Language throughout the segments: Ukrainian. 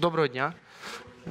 Доброго дня.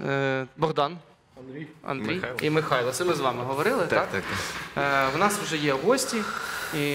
Е, Богдан. Андрій. Андрій Михайло. і Михайло. Це ми з вами говорили, так? Так, так. Е, в нас вже є гості,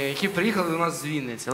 які приїхали до нас з Вінниці,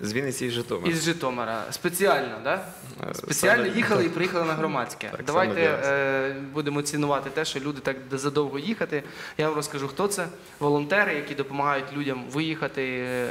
З Вінниці і Житомира. із Житомира. Спеціально, да? Е, Спеціально саме- їхали і приїхали на громадське. Так, Давайте для вас. е, будемо цінувати те, що люди так задовго їхати. Я вам розкажу, хто це. Волонтери, які допомагають людям виїхати, е,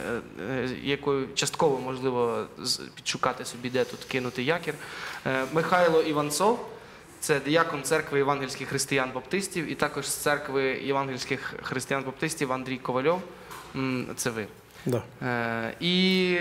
е, якою частково можливо з- підшукати собі, де тут кинути якір. Е, Михайло Іванцов. Це диякон церкви євангельських християн-баптистів і також з церкви євангельських християн-баптистів Андрій Ковальов. М, Це ви. Да. Е, І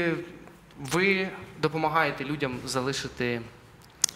ви допомагаєте людям залишити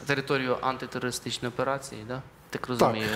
територію антитерористичної операції, да? так розумію,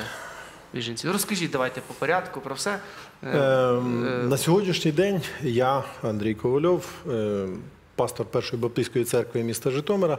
біженців. Розкажіть давайте по порядку про все. Е, Ем, е, На сьогоднішній день я, Андрій Ковальов, е, пастор Першої Баптистської церкви міста Житомира,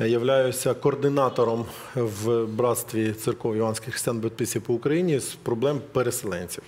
е, являюся координатором в братстві церков Іванських християн Баптистів по Україні з проблем переселенців.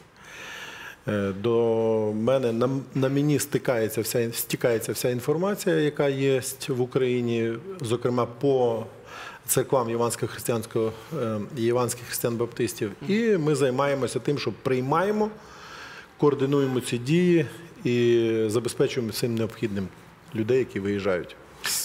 Е, До мене на, на мені стикається вся стікається вся інформація, яка є в Україні, зокрема по церквам Єванського християнського е, Єванських християн-баптистів. І ми займаємося тим, що приймаємо, координуємо ці дії і забезпечуємо всім необхідним людей, які виїжджають.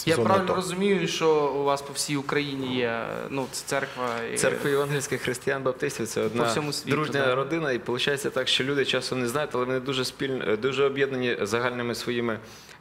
Я правильно розумію, що у вас по всій Україні є ну, це церква. і- Церква євангельських християн-баптистів це одна всьому світу, дружня да. родина, і виходить так, що люди часом не знають, але вони дуже спільно, дуже об'єднані загальними своїми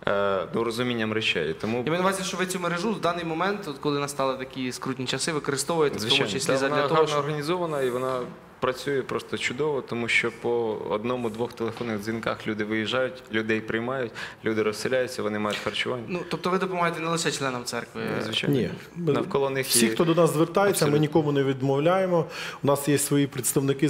е, ну, розумінням речей. Тому Я маю на увазі, що ви цю мережу в даний момент, от коли настали такі скрутні часи, використовуєте в тому числі та вона того, щоб організована і вона працює просто чудово, тому що по одному-двох телефонних дзвінках люди виїжджають, людей приймають, люди розселяються, вони мають харчування. ну тобто ви допомагаєте не лише членам церкви. Звичайно, Ні. навколо них Всі, і- хто до нас звертається, ми нікому не відмовляємо. У нас є свої представники,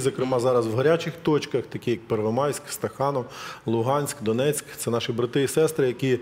зокрема зараз в гарячих точках, такі як Первомайськ, Стаханов, Луганськ, Донецьк. Це наші брати і сестри, які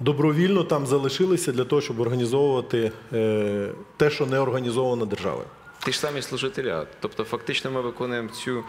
добровільно там залишилися для того, щоб організовувати е, те, що не організовано державою. Ті ж самі служителя. Тобто, фактично, ми виконуємо цю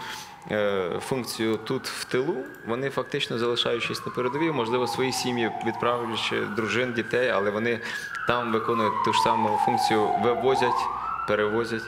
е, функцію тут в тилу. Вони фактично залишаючись на передовій, можливо, свої сім'ї відправляючи дружин, дітей, але вони там виконують ту ж саму функцію, вивозять, перевозять,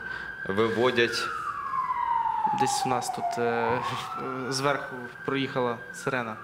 виводять. Десь у нас тут е, зверху проїхала сирена.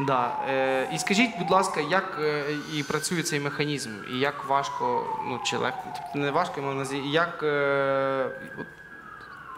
Да. Е, і скажіть, будь ласка, як е, і працює цей механізм, і як важко, ну чи легко, тобто не важко, я маю як е, от,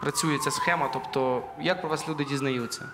працює ця схема, тобто як про вас люди дізнаються?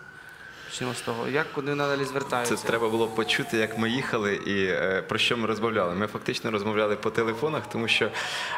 Почнемо з того, як вони надалі звертаються? Це треба було почути, як ми їхали і е, про що ми розмовляли. Ми фактично розмовляли по телефонах, тому що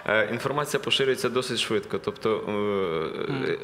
е, інформація поширюється досить швидко. Тобто,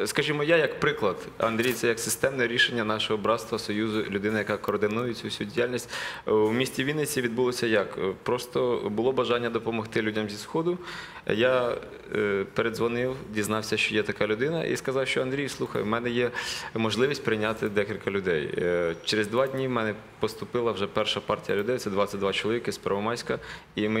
е, скажімо, я як приклад, Андрій, це як системне рішення нашого братства союзу, людина, яка координує цю всю діяльність. Е, У місті Вінниці відбулося як? Е, Просто було бажання допомогти людям зі сходу. Я е, передзвонив, дізнався, що є така людина, і сказав, що Андрій, слухай, в мене є можливість прийняти декілька людей. Е, Через два дні в мене поступила вже перша партія людей, це 22 чоловіки з Первомайська, і ми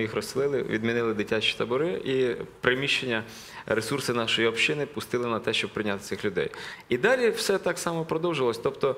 їх розселили, відмінили дитячі табори і приміщення, ресурси нашої общини пустили на те, щоб прийняти цих людей. І далі все так само продовжилось. Тобто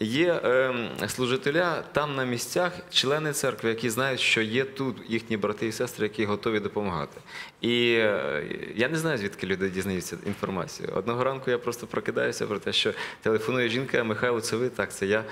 є ем, служителя там на місцях, члени церкви, які знають, що є тут їхні брати і сестри, які готові допомагати. І е, я не знаю, звідки люди дізнаються інформацію. Одного ранку я просто прокидаюся про те, що телефонує жінка, Михайло, це ви так, це я.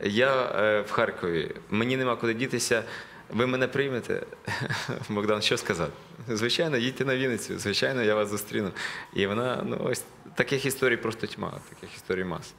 Я е, в Харкові, мені нема куди дітися. Ви мене приймете? Богдан, що сказати? Звичайно, їдьте на Вінницю, звичайно, я вас зустріну. І вона, ну ось таких історій просто тьма, таких історій мас.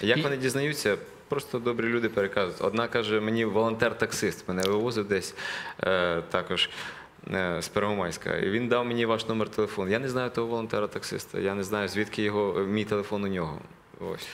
Як вони дізнаються? Просто добрі люди переказують. Одна каже, мені волонтер-таксист, мене вивозив десь е, також е, з Первомайська. І він дав мені ваш номер телефону. Я не знаю того волонтера-таксиста, я не знаю, звідки його, мій телефон у нього. Ось.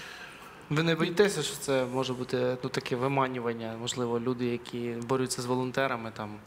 Ви не боїтеся, що це може бути ну, таке виманювання, можливо, люди, які борються з волонтерами там.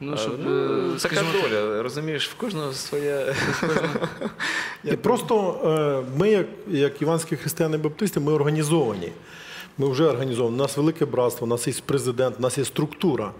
Ну, щоб, Ну, е, така скажімо так, доля, розумієш, в кожного своє. І просто е, ми, як, як іванські християни-баптисти, ми організовані. Ми вже організовані. У нас велике братство, у нас є президент, у нас є структура.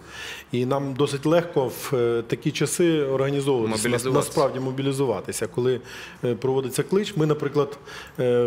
І нам досить легко в е, такі часи організовуватися, Мобілізуватися. насправді мобілізуватися. Коли е, проводиться клич, ми, наприклад, е,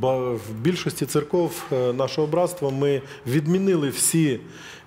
в більшості церков нашого братства ми відмінили всі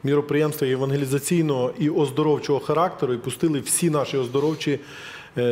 міроприємства євангелізаційного і оздоровчого характеру і пустили всі наші оздоровчі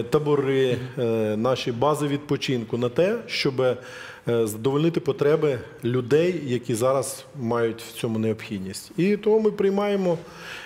табори, наші бази відпочинку на те, щоб задовольнити потреби людей, які зараз мають в цьому необхідність. І того ми приймаємо,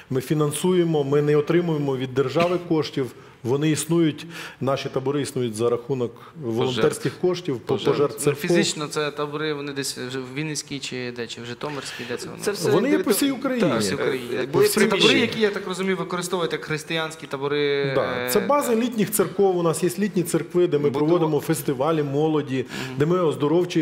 ми фінансуємо, ми не отримуємо від держави коштів. Вони існують, наші табори існують за рахунок волонтерських коштів, по Пожертв. Ну, церков. Фізично це табори, вони десь в Вінницькій чи де, чи в Житомирській, де це воно? Це все Вони є по всій Україні. Так, Всі е, Україні. е, це табори, які, я так розумію, використовують як християнські табори. Да. е, Це бази літніх церков. У нас є літні церкви, де ми Будова- проводимо фестивалі молоді, де ми оздоровчі,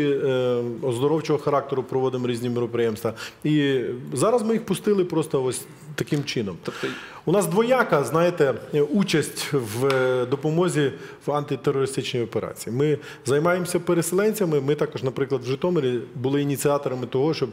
е, оздоровчого характеру проводимо різні мероприємства. І зараз ми їх пустили просто ось таким чином. Тобто У нас двояка, знаєте, е, участь в е, допомозі в антитерористичній операції. Ми займаємося переселенцями. Ми також, наприклад, в Житомирі були ініціаторами того, щоб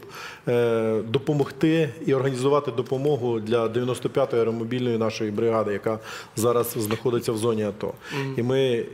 е, допомогти і організувати допомогу для 95-ї аеромобільної нашої бригади, яка зараз знаходиться в зоні АТО. І ми.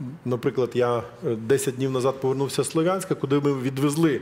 Е, Наприклад, я е, 10 днів назад повернувся з Слов'янська, куди ми відвезли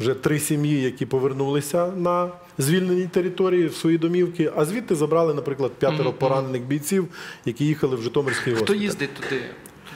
вже три сім'ї, які повернулися на звільнені території в свої домівки. А звідти забрали, наприклад, п'ятеро поранених бійців, які їхали в Житомирський Хто госпіталь. їздить туди?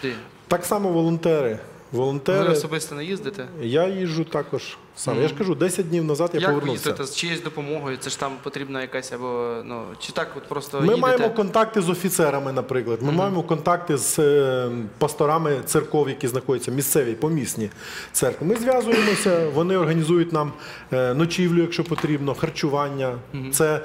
туди? Так само волонтери. Ви Волонтери. особисто не їздите? Я їжджу також сам. Я ж кажу, 10 днів назад я Як ви їздите? З чиєюсь допомогою? Це ж там потрібна якась або ну чи так, от просто Ми їдете? маємо контакти з офіцерами, наприклад. Ми маємо контакти з е, пасторами церков, які знаходяться місцеві, помісні церкви. Ми зв'язуємося, вони організують нам е, ночівлю, якщо потрібно, харчування. Це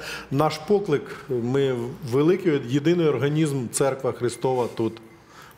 наш поклик. Ми великий єдиний організм церква Христова тут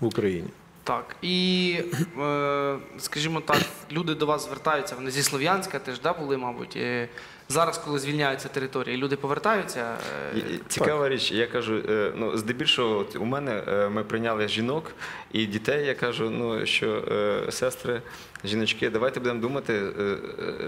в Україні. Так. І е, скажімо так, люди до вас звертаються, вони зі Слов'янська теж да, були, мабуть. Е, Зараз, коли звільняються території, люди повертаються. Е, Цікава річ, я кажу, е, ну здебільшого от у мене е, ми прийняли жінок і дітей. Я кажу, ну що е, сестри, жіночки, давайте будемо думати. е,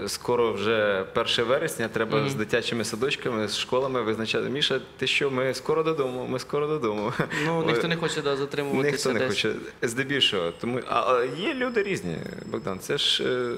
е, Скоро вже 1 вересня, треба з дитячими садочками, з школами визначати. Міша, ти що? Ми скоро додому, ми скоро додому. Ну, ніхто не хоче да, затримуватися Ніхто не десь. хоче здебільшого. Тому а, а є люди різні, Богдан. Це ж е,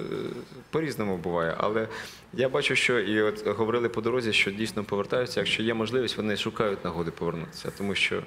по-різному буває. Але я бачу, що і от говорили по дорозі, що дійсно повертаються. Якщо є можливість, вони шукають нагоди повернутися, тому що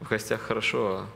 в гостях хорошо.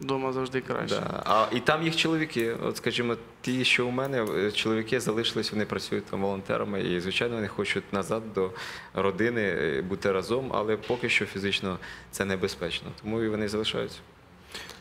Дома завжди краще. да. а і там їх чоловіки. От скажімо, ті, що у мене, е, чоловіки залишились, вони працюють там волонтерами, і звичайно вони хочуть назад до родини е, бути разом, але поки що фізично це небезпечно. Тому і вони залишаються.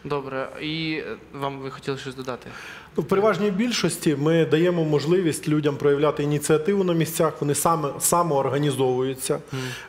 Добре. І е, вам ви хотіли щось додати? Ну, в переважній більшості ми даємо можливість людям проявляти ініціативу на місцях. Вони саме самоорганізовуються,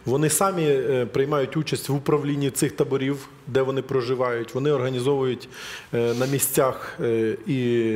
вони самі е, приймають участь в управлінні цих таборів, де вони проживають. Вони організовують е, на місцях е, і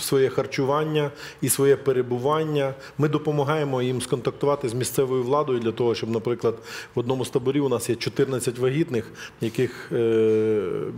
своє харчування, і своє перебування. Ми допомагаємо їм сконтактувати з місцевою владою для того, щоб, наприклад, в одному з таборів у нас є 14 вагітних, яких,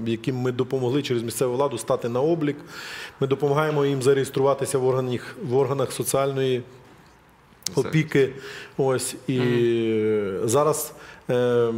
яким ми допомогли через місцеву владу стати на облік. Ми допомагаємо їм зареєструватися в органах, в органах соціальної опіки. Ось і зараз е,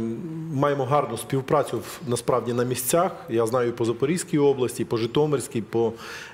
маємо гарну співпрацю насправді на місцях. Я знаю і по Запорізькій області, і по Житомирській, по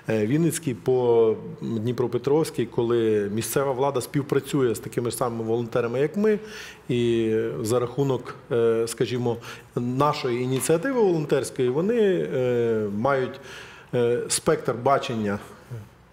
е, Вінницькій, по Дніпропетровській, коли місцева влада співпрацює з такими ж самими волонтерами, як ми, і за рахунок, е, скажімо, нашої ініціативи волонтерської, вони е, мають спектр бачення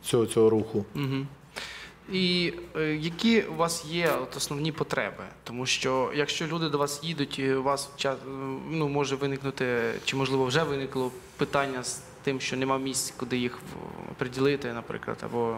цього, цього руху. Угу. І е, які у вас є от основні потреби? Тому що якщо люди до вас їдуть, і у вас ну, може виникнути, чи можливо вже виникло питання з тим, що нема місць, куди їх приділити, наприклад, або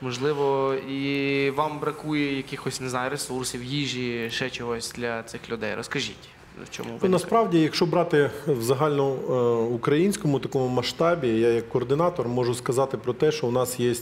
можливо, і вам бракує якихось не знаю, ресурсів, їжі, ще чогось для цих людей. Розкажіть, в чому Ну, ви насправді, якщо брати в загальноукраїнському такому масштабі, я як координатор можу сказати про те, що у нас є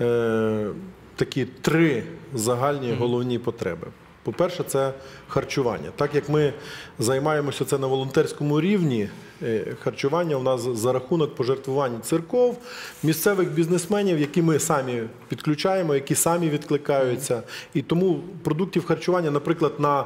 е, такі три загальні головні потреби. По-перше, це харчування. Так як ми займаємося це на волонтерському рівні, е, харчування у нас за рахунок пожертвувань церков, місцевих бізнесменів, які ми самі підключаємо, які самі відкликаються. І тому продуктів харчування, наприклад, на,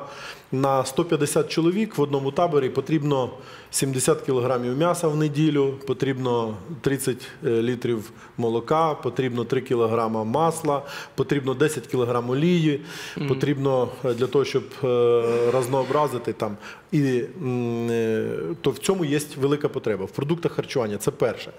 на 150 чоловік в одному таборі потрібно 70 кілограмів м'яса в неділю, потрібно 30 літрів молока, потрібно 3 кілограма масла, потрібно 10 кілограм олії, потрібно е, для того, щоб е, разнообразити там. І е, то в цьому є велика потреба в продуктах харчування. Це перше.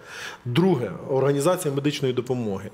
Друге, організація медичної допомоги.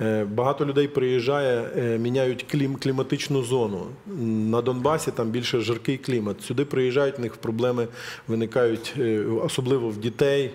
Е, Багато людей приїжджає, е, міняють кліматичну зону. На Донбасі там більше жаркий клімат. Сюди приїжджають, в них проблеми виникають, е, особливо в дітей.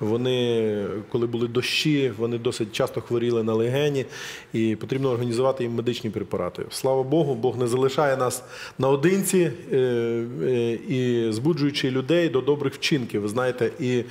Вони, коли були дощі, вони досить часто хворіли на легені, і потрібно організувати їм медичні препарати. Слава Богу, Бог не залишає нас наодинці е, е, і збуджуючи людей до добрих вчинків. Ви знаєте, і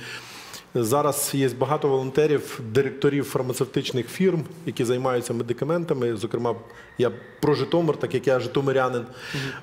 зараз є багато волонтерів, директорів фармацевтичних фірм, які займаються медикаментами. Зокрема, я про Житомир, так як я житомирянин,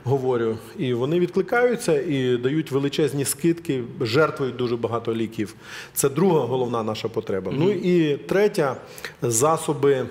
говорю. І вони відкликаються і дають величезні скидки, жертвують дуже багато ліків. Це друга головна наша потреба. Ну і третя засоби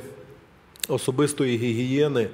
особистої гігієни,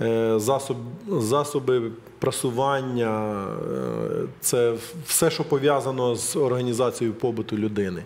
е, засоб, засоби прасування, е, це все, що пов'язано з організацією побуту людини.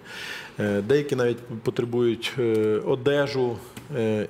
Е, Деякі навіть потребують е, одежу,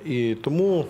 і тому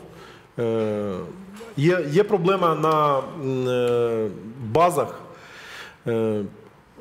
є, проблема на базах.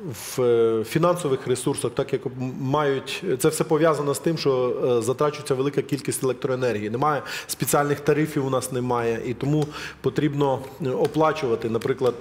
В е, фінансових ресурсах, так як мають це все пов'язано з тим, що е, затрачується велика кількість електроенергії. Немає спеціальних тарифів, у нас немає, і тому потрібно е, оплачувати. Наприклад,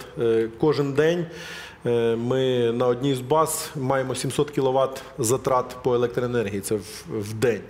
кожен день ми на одній з баз маємо 700 кВт затрат по електроенергії. Це в, в день.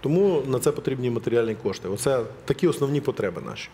Тому на це потрібні матеріальні кошти. Оце такі основні потреби наші.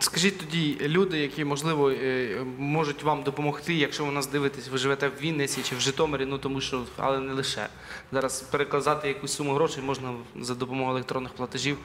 Скажіть тоді, люди, які можливо е, можуть вам допомогти, якщо ви нас дивитесь, ви живете в Вінниці чи в Житомирі, ну тому що, але не лише. Зараз переказати якусь суму грошей можна за допомогою електронних платежів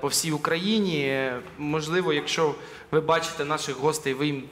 по всій Україні. Е, Можливо, якщо ви бачите наших гостей, ви їм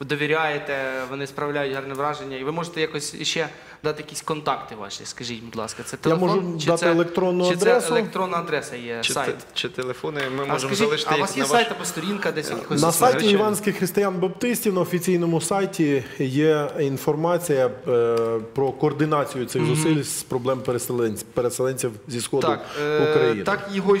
довіряєте, вони справляють гарне враження, і ви можете якось ще дати якісь контакти ваші. Скажіть, будь ласка, це Я можу чи дати це, електронну чи адресу? Це електронна адреса є Чи, сайт. те- чи телефони ми А можемо скажіть, залишити а у вас на є ваш... сайт або сторінка десь якихось На сайті. Іванських християн-баптистів на офіційному сайті є інформація е, про координацію цих зусиль з проблем переселенців, переселенців зі сходу Так, е, України. так його й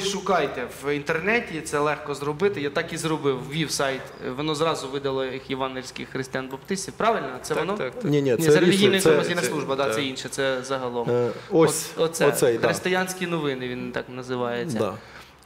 шукайте в інтернеті, це легко зробити. Я так і зробив, ввів сайт. Воно зразу видало їх івангельських християн-баптистів. Правильно? Це Так, воно? так, так. Ні, ні, Ні, це релігійна інформаційна це- служба, да, це інше, це загалом. Е, ось От- оце, оцей, да. християнські новини, він так називається. Да.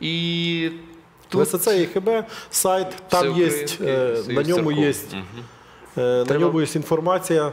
І тут ВСЦ і ХБ сайт, там є, Всеукраїнський е, на Союз ньому Церков. є, е, на ньому є інформація.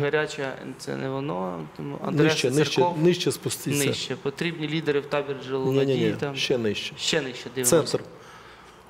Гаряча, це не воно. Тому адреса Нижче, нижче, церков, нижче спустіться. нижче. Потрібні лідери в табір Ні, ні, Джолодії. ні, Там. ще нижче. Ще нижче дивимося. Центр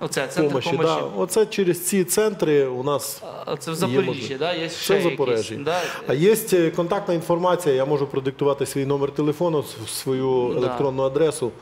Оце, центр помощі. помощі. Да. Оце через ці центри у нас А це в Запоріжжі, можливість. да? Є Це ще в Запоріжжі. якісь, да? А є е, контактна інформація, я можу продиктувати свій номер телефону, с- свою Да. електронну адресу.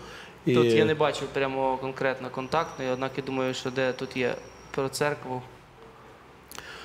І... Тут я не бачив прямо конкретно контактної, однак я думаю, що де тут є про церкву.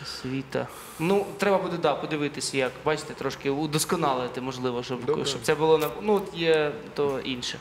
Світа. Ну, треба буде да, подивитися, як бачите, трошки удосконалити, можливо, щоб, Добре. щоб це було на ну, от є то інше.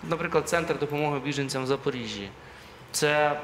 Тут, наприклад, центр допомоги біженцям в Запоріжжі. Це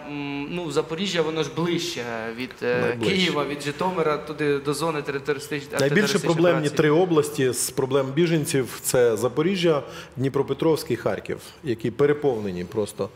ну, Запоріжжя, воно ж ближче від е, Найближче. Києва, від Житомира, туди до зони терористичної Найбільше проблемні три області з проблем біженців це Запоріжжя, Дніпропетровськ і Харків, які переповнені просто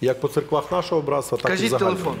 як по церквах нашого братства, так і Кажіть загально. телефон.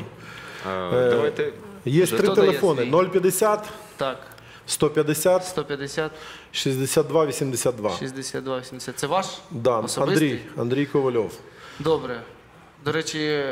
Е, Давайте Є Хто три дає телефони: свій? 050 Так, 150 150 62 82. 62 80. Це ваш? Да, Особистий? Андрій, Андрій Ковальов. Добре. До речі,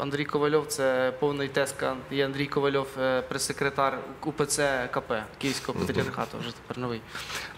Андрій Ковальов це повний тезка. Є Андрій Ковальов, е, прес-секретар УПЦ КП Київського патріархату, вже тепер новий.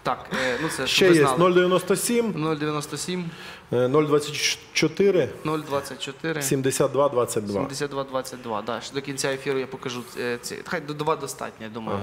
Так, е, ну це Ще є 097 097 е, 024 024 72 22. 72 22. Да, до кінця ефіру я покажу е, ці. Хай до два достатньо, я думаю.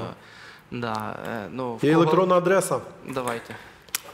Да, е, ну, кого- електронна адреса Давайте.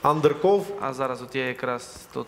Underkov. А зараз от я якраз тут.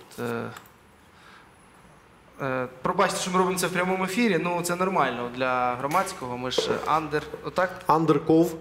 Е, пробачте, що ми робимо це в прямому ефірі. Ну це нормально для громадського. Ми ж андер. Отак? Underkov.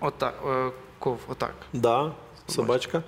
Отак. Е, ков, отак. Да, собачка.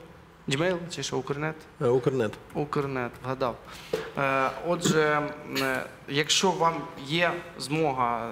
Gmail чи що, Укрнет? Е, Укрнет. Укрнет, вгадав. Отже, якщо вам є змога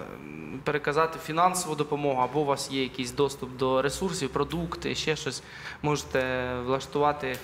переказати фінансову допомогу, або у вас є якийсь доступ до ресурсів, продукти, ще щось, можете влаштувати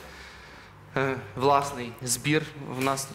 власний збір. В нас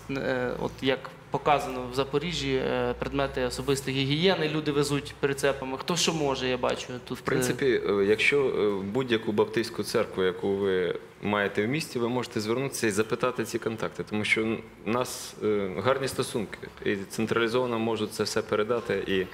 от як показано в Запоріжжі е, предмети особистої гігієни. Люди везуть прицепами. Хто що може, я бачу тут. В принципі, е, якщо е, будь-яку баптистську церкву, яку ви маєте в місті, ви можете звернутися і запитати ці контакти, тому що у нас е, гарні стосунки, і централізовано можуть це все передати і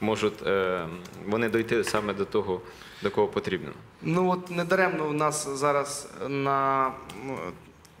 можуть е, вони дойти саме до того, до кого потрібно. Ну от недаремно у нас зараз на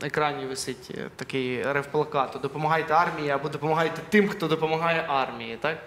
екрані висить е, такий ревплакат. Допомагайте армії або допомагайте тим, хто допомагає армії. Так?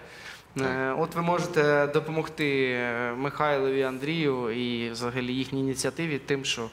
Е, От ви можете допомогти е, Михайлові Андрію і взагалі їхній ініціативі тим, що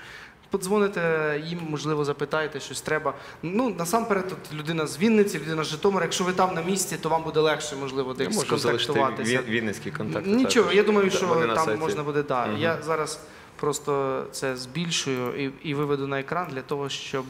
подзвоните їм, можливо, запитаєте, щось треба. Ну, насамперед, тут людина з Вінниці, людина з Житомира. Якщо ви там на місці, то вам буде легше, можливо, Я десь сконтактуватися. Він- вінницькі контакти. Нічого, я думаю, що там сайті. можна буде да. Мгм. Я зараз просто це збільшую і, і виведу на екран для того, щоб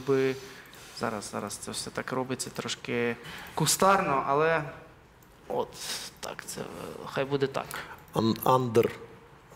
зараз, зараз це все так робиться трошки кустарно, але от так, це хай буде так. Андер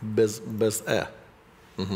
без, без Е.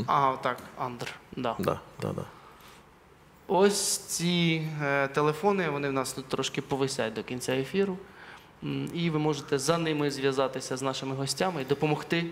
Ага, так, Андр. Да. Да, да, да. Ось ці е, телефони, вони в нас тут трошки повисять до кінця ефіру. І ви можете за ними зв'язатися з нашими гостями і допомогти.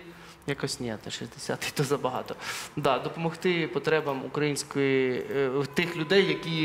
Якось ні, то 60 то забагато. Да, допомогти потребам української е, тих людей, які,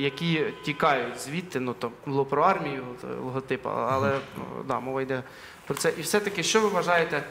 які тікають звідти. Ну то було про армію то логотип, але е, да, мова йде про це. І все-таки, що ви вважаєте,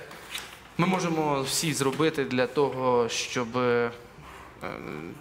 ми можемо всі зробити для того, щоб е,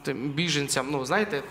тим біженцям, ну знаєте,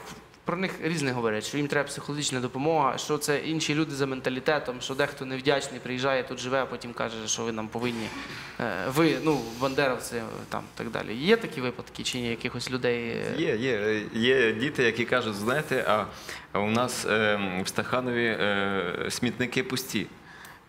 про них різне говорять, що їм треба психологічна допомога, що це інші люди за менталітетом, що дехто невдячний, приїжджає тут живе, а потім каже, що ви нам повинні. е, Ви, ну, бандеровці, там так далі. Є такі випадки чи ні, якихось людей? е, Є, є, є діти, які кажуть, знаєте, а у нас е, в Стаханові е, смітники пусті.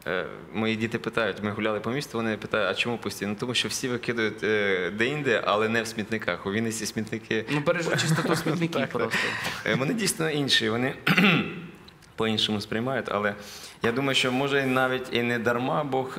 Е, Мої діти питають, ми гуляли по місту, вони питають, а чому пусті? Ну тому що всі викидають е, де-інде, але не в смітниках. У Вінниці смітники Ну, бережуть чистоту смітників просто. Е, Вони дійсно інші, вони по-іншому сприймають, але я думаю, що може навіть і не дарма Бог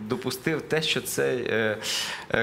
допустив те, що цей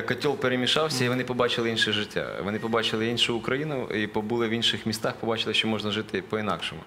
котел перемішався, і вони побачили інше життя. Вони побачили іншу Україну і побули в інших містах, побачили, що можна жити по-інакшому.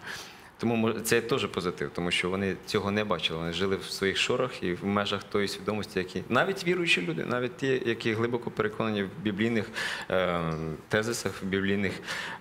Тому це теж позитив, тому що вони цього не бачили. Вони жили в своїх шорах і в межах тої свідомості, які навіть віруючі люди, навіть ті, які глибоко переконані в біблійних е, тезисах, в біблійних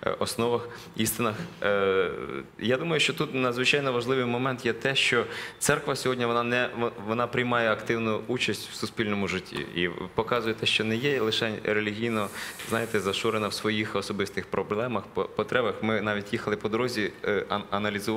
е, основах, істинах. Е, я думаю, що тут надзвичайно важливий момент є те, що церква сьогодні вона не вона приймає активну участь в суспільному житті і показує те, що не є лише релігійно, знаєте, зашорена в своїх особистих проблемах, потребах. Ми навіть їхали по дорозі, е,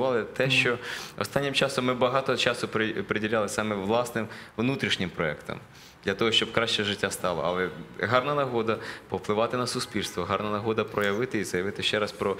ан- те, що останнім часом ми багато часу приділяли саме власним внутрішнім проектам. Для того, щоб краще життя стало. Але гарна нагода повпливати на суспільство, гарна нагода проявити і заявити ще раз про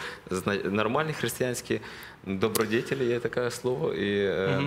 нормальні християнські добродетелі, є таке слово, і е,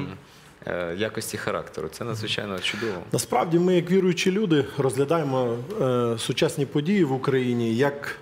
е, якості характеру. Це надзвичайно чудово. Насправді ми, як віруючі люди, розглядаємо е, сучасні події в Україні як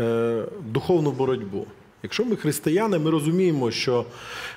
е, духовну боротьбу. Якщо ми християни, ми розуміємо, що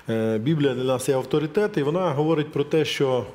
е, Біблія для нас є авторитет, і вона говорить про те, що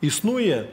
існує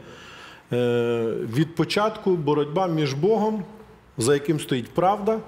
е, від початку боротьба між Богом, за яким стоїть правда,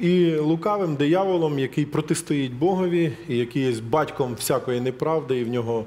і лукавим дияволом, який протистоїть Богові, і який є батьком всякої неправди, і в нього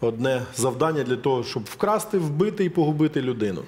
одне завдання для того, щоб вкрасти, вбити і погубити людину.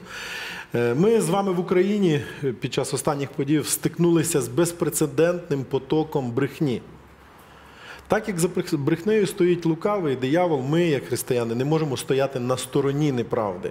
Е, Ми з вами в Україні е, під час останніх подій стикнулися з безпрецедентним потоком брехні. Так як за брехнею стоїть лукавий диявол, ми, як християни, не можемо стояти на стороні неправди.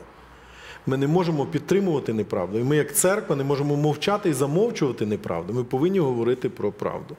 Ми не можемо підтримувати неправду. І ми, як церква, не можемо мовчати і замовчувати неправду. Ми повинні говорити про правду.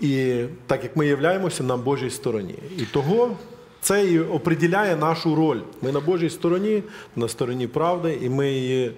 І так як ми являємося на Божій стороні. І того це і определяє нашу роль. Ми на Божій стороні, на стороні правди, і ми її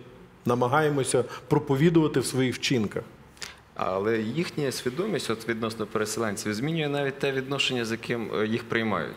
намагаємося проповідувати в своїх вчинках. Але їхня свідомість от відносно переселенців змінює навіть те відношення, з яким е, їх приймають.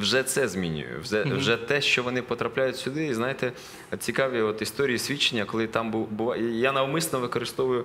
Вже це змінює, вже, вже те, що вони потрапляють сюди. І знаєте, цікаві от історії свідчення, коли там був бува- Я навмисно використовую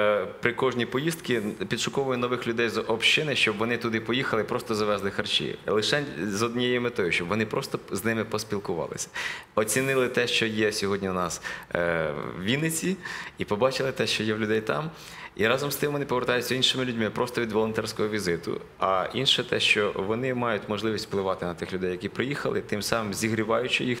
при кожній поїздці підшуковує нових людей з общини, щоб вони туди поїхали, просто завезли харчі. Лише з однією метою, щоб вони просто з ними поспілкувалися. Оцінили те, що є сьогодні у нас е, в Вінниці, і побачили те, що є в людей там. І разом з тим вони повертаються іншими людьми просто від волонтерського візиту. А інше те, що вони мають можливість впливати на тих людей, які приїхали, тим самим зігріваючи їх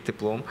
теплом.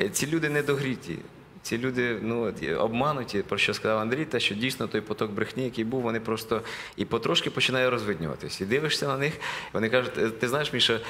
Е, Ці люди не догріті. Ці люди ну, обмануті, про що сказав Андрій, те, що дійсно той поток брехні, який був, вони просто і потрошки починає розвиднюватись. І дивишся на них, вони кажуть, «Е, ти знаєш, Міша,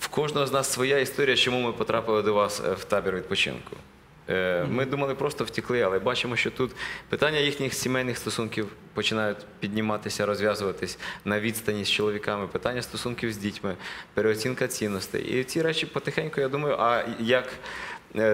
в кожного з нас своя історія, чому ми потрапили до вас е, в табір відпочинку. Е, Ми думали, просто втекли, але бачимо, що тут питання їхніх сімейних стосунків починають підніматися, розв'язуватись на відстані з чоловіками, питання стосунків з дітьми, переоцінка цінностей. І ці речі потихеньку, я думаю, а як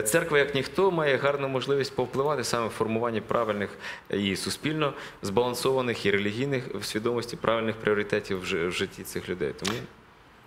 церква, як ніхто, має гарну можливість повпливати саме в формуванні правильних і суспільно збалансованих і релігійних в свідомості правильних пріоритетів в житті цих людей. Тому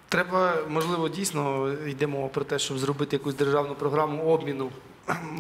Треба, можливо, дійсно йде мова про те, щоб зробити якусь державну програму обміну.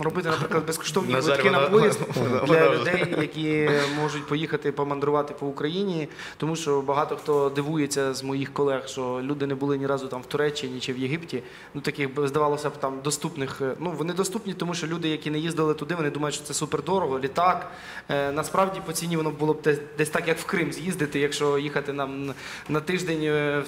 Робити, наприклад, безкоштовні квитки на поїзд для людей, які можуть поїхати помандрувати по Україні. Тому що багато хто дивується з моїх колег, що люди не були ні разу там в Туреччині чи в Єгипті. Ну таких здавалося б там доступних. е, Ну вони доступні, тому що люди, які не їздили туди, вони думають, що це супердорого, літак. Е, насправді по ціні воно було б десь, так, як в Крим з'їздити, якщо їхати нам на- тиждень е, в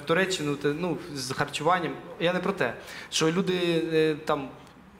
Туреччину, ну з харчуванням. Я не про те, що люди там.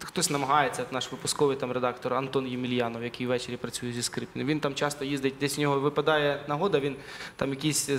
Хтось намагається, наш випусковий там редактор Антон Ємельянов, який ввечері працює зі скрипнем. Він там часто їздить, десь в нього випадає нагода, він там якісь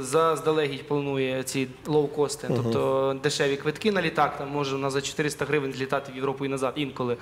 заздалегідь планує ці лоукости, тобто дешеві квитки на літак, там може на за 400 гривень злітати в Європу і назад інколи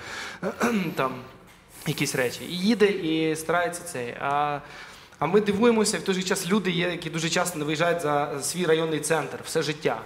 там якісь речі. І їде і старається це. А, а ми дивуємося, в той же час люди є, які дуже часто не виїжджають за свій районний центр все життя.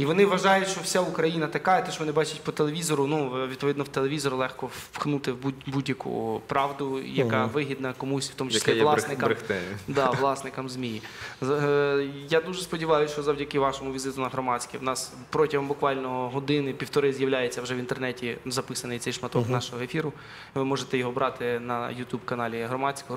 І вони вважають, що вся Україна така, і те, що вони бачать по телевізору, ну відповідно в телевізор легко впхнути будь- будь-яку правду, яка вигідна комусь, в тому числі власникам. брехтею. Да, власникам ЗМІ. Е, Я дуже сподіваюся, що завдяки вашому візиту на громадське в нас протягом буквально години, півтори з'являється вже в інтернеті записаний цей шматок нашого ефіру. Ви можете його брати на youtube каналі громадського,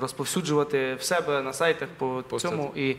розповсюджувати в себе на сайтах по Постати. цьому. І,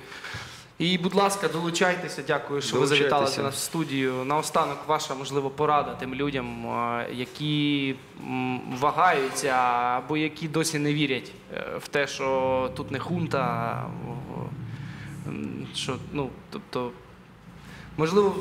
і, будь ласка, долучайтеся. Дякую, що ви завітали до нас в студію. Наостанок, ваша можливо порада тим людям, е, які вагаються або які досі не вірять е, в те, що тут не хунта, що ну, тобто, можливо,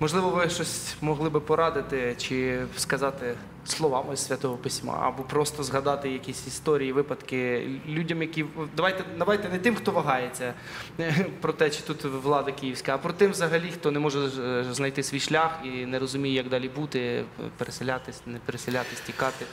можливо, ви щось могли би порадити чи сказати словами святого письма, або просто згадати якісь історії, випадки людям, які давайте, давайте не тим, хто вагається е, про те, чи тут влада київська, а про тим, взагалі, хто не може е, знайти свій шлях і не розуміє, як далі бути, переселятись, не переселятись, тікати.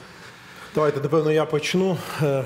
Давайте, напевно, я почну. Е,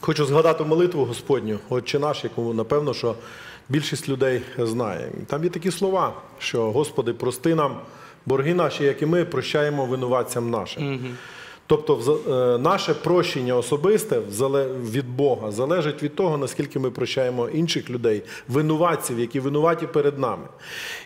Хочу згадати молитву Господню, Отче наш, яку, напевно, що більшість людей знає. Там є такі слова, що Господи, прости нам борги наші, як і ми прощаємо винуватцям нашим. Тобто, е, наше прощення особисте від Бога залежить від того, наскільки ми прощаємо інших людей, винуватців, які винуваті перед нами.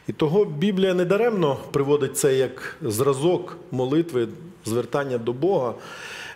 І того Біблія недаремно приводить це як зразок молитви, звертання до Бога.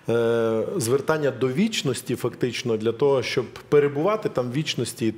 е, Звертання до вічності, фактично, для того, щоб перебувати там в вічності,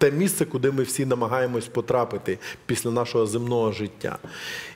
те місце, куди ми всі намагаємось потрапити після нашого земного життя.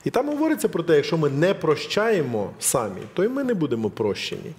І там говориться про те, якщо ми не прощаємо самі, то і ми не будемо прощені.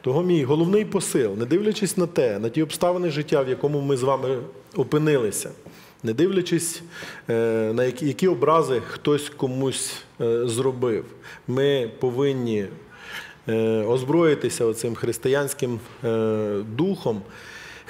Того мій головний посил, не дивлячись на те, на ті обставини життя, в якому ми з вами опинилися, не дивлячись е, на які, образи хтось комусь е, зробив, ми повинні е, озброїтися оцим християнським духом,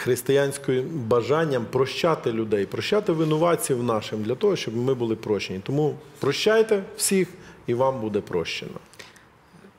християнським бажанням прощати людей, прощати винуватців нашим для того, щоб ми були прощені. Тому прощайте всіх, і вам буде прощено.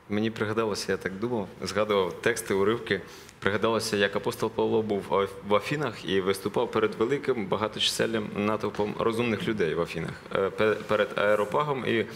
Мені пригадалося, я так думав, згадував тексти, уривки. Пригадалося, як апостол Павло був в Афінах і виступав перед великим багаточисельним натовпом розумних людей в Афінах е, перед аеропагом. І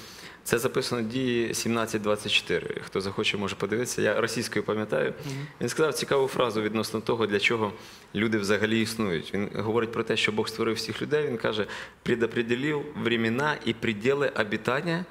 це записано дії 17.24. Хто захоче, може подивитися. Я російською пам'ятаю. Він сказав цікаву фразу відносно того, для чого люди взагалі існують. Він говорить про те, що Бог створив всіх людей. Він каже: предопределив времена і пределы обитания,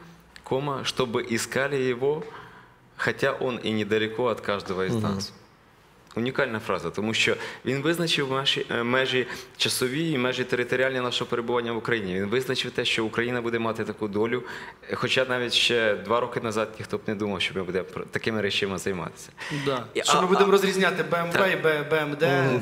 кома, чтобы искали его, хотя он и недалеко от каждого из нас. Унікальна фраза, тому що він визначив межі, е, межі часові і межі територіальні нашого перебування в Україні. Він визначив те, що Україна буде мати таку долю. Хоча навіть ще два роки назад ніхто б не думав, що ми будемо такими речами займатися. Да. І- Що а- ми будемо а- розрізняти BMW Так. і Б- BMD.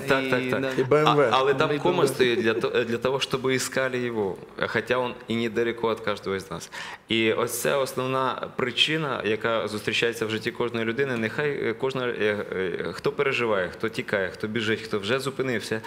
Так, і, так, так. да. І BMW. А- але там кома стоит для, для того, чтобы искали его, хотя он і недалеко від кожного з нас. І ось це основна причина, яка зустрічається в житті кожної людини. Нехай е, кожна, е, хто переживає, хто тікає, хто біжить, хто вже зупинився,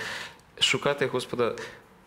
шукати Господа.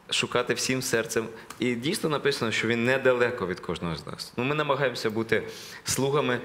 Шукати всім серцем. І дійсно написано, що він недалеко від кожного з нас. Ну, ми намагаємося бути слугами,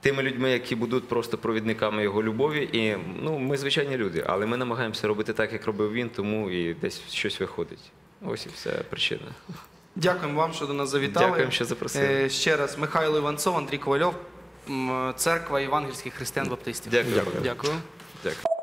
тими людьми, які будуть просто провідниками його любові. І ну, ми звичайні люди, але ми намагаємося робити так, як робив він, тому і десь щось виходить. Ось і вся причина. Дякуємо вам, що до нас завітали. Дякуємо, що запросили. Е, Ще раз, Михайло Іванцов, Андрій Ковальов, церква євангельських християн-баптистів. Дякую. Дякую. Дякую. Dick.